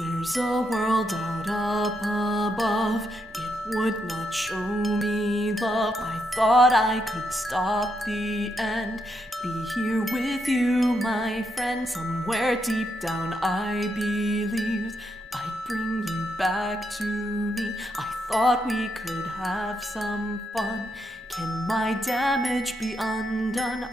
There's a world out up above. It would not show me love. I thought I could stop the end. Be here with you, my friend. Somewhere deep down, I believed I'd bring you back to me. I thought we could have some fun. Can my damage be undone?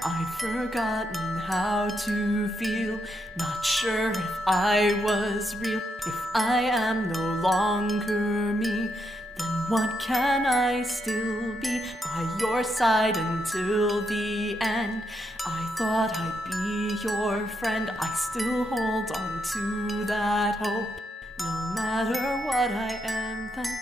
I've forgotten how to feel. Not sure if I was real. If I am no longer me, then what can I still be by your side until the end? I thought I'd be your friend. I still hold on to that hope. No matter what I am then,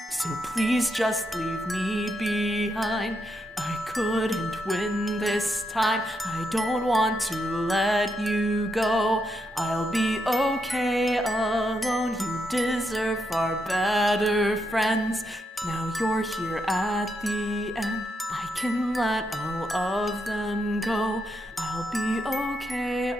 so please just leave me behind. I couldn't win this time. I don't want to let you go. I'll be okay alone. You deserve far better friends. Now you're here at the end. I can let all of them go. I'll be okay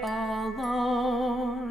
alone.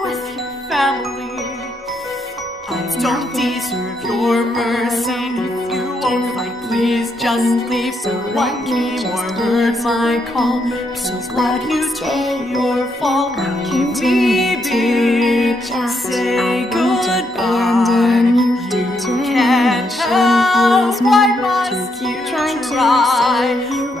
I don't deserve your mercy. If you won't fight, please just leave. So one came or heard my call. I'm so glad you took your fall. Leave me be. Say goodbye. You can't help. Why must you try?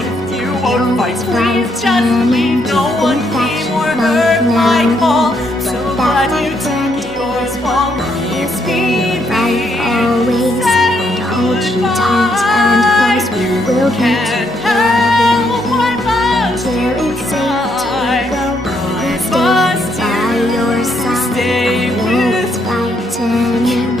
You won't fight, please just leave. No one came or heard my call. So glad you took yours fall. Leave me be. always and hold you tight and close. We will Can't together help. Why must till you it's safe to go. We'll must stay by your side. stay I with it's frightening to think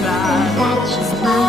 that just might